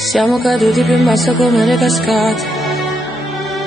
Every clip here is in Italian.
Siamo caduti più in basso come le cascate,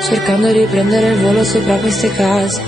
cercando di prendere il volo sopra queste case.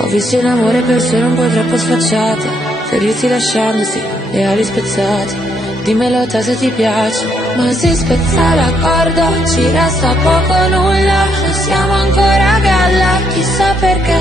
Ho visto in amore persone un po' troppo sfacciate, ferirsi lasciandosi le ali spezzate. Dimmelo te se ti piace, ma si spezza la corda, ci resta poco nulla, non siamo ancora a galla, chissà perché.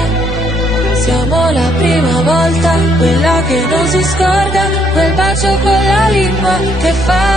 Siamo la prima volta, quella che non si scorda, quel bacio con la lingua che fa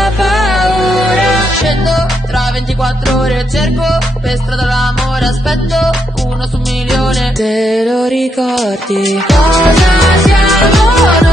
24 ore, cerco per strada l'amore, aspetto uno su un milione. Te lo ricordi? Cosa siamo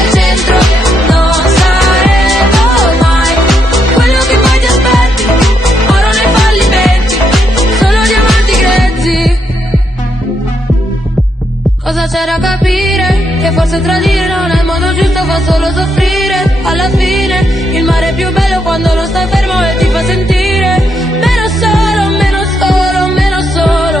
Cosa c'era a capire? Che forse tradire non è il modo giusto, fa solo soffrire. Alla fine il mare è più bello quando non stai fermo e ti fa sentire meno solo, meno solo, meno solo.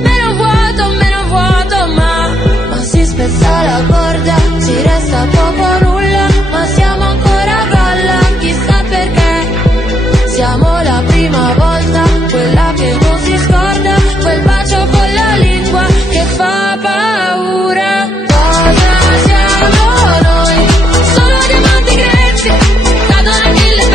Meno vuoto, meno vuoto, ma Ma si spezza la corda, ci resta poco nulla, ma siamo ancora a galla, chissà perché. Siamo la prima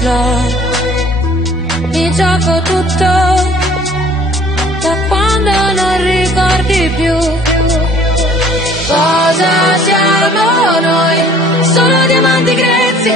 slot, mi gioco tutto, da quando non ricordi più. Cosa siamo noi? Solo diamanti grezzi,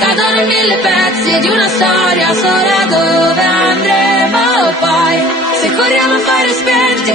cadono in mille pezzi di una storia sola dove andremo poi. Se corriamo a fare spenti,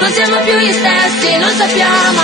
non siamo più gli stessi, non sappiamo